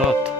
áldozat.